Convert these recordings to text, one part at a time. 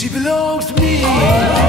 She belongs to me.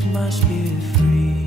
Set my spirit free.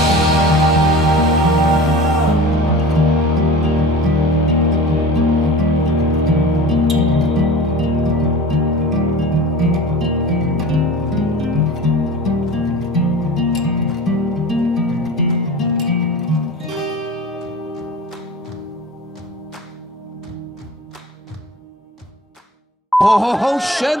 Oh, shit!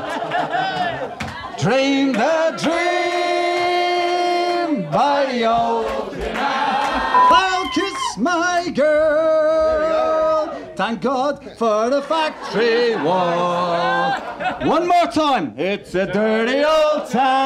Dream the dream by your I'll kiss my girl. Thank God for the factory walk. One more time. It's a dirty old town.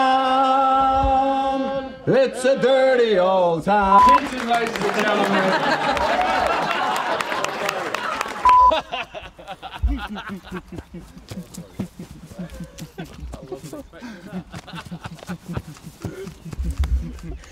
It's a dirty old town. Attention, ladies and gentlemen.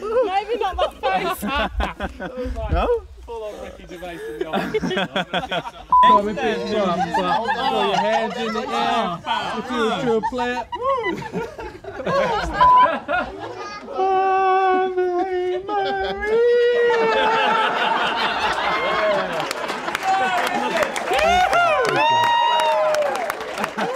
Maybe not that face. No? Full on Ricky Gervais in the office. Come and pick you up, but throw your hands in the air. If you're a true player.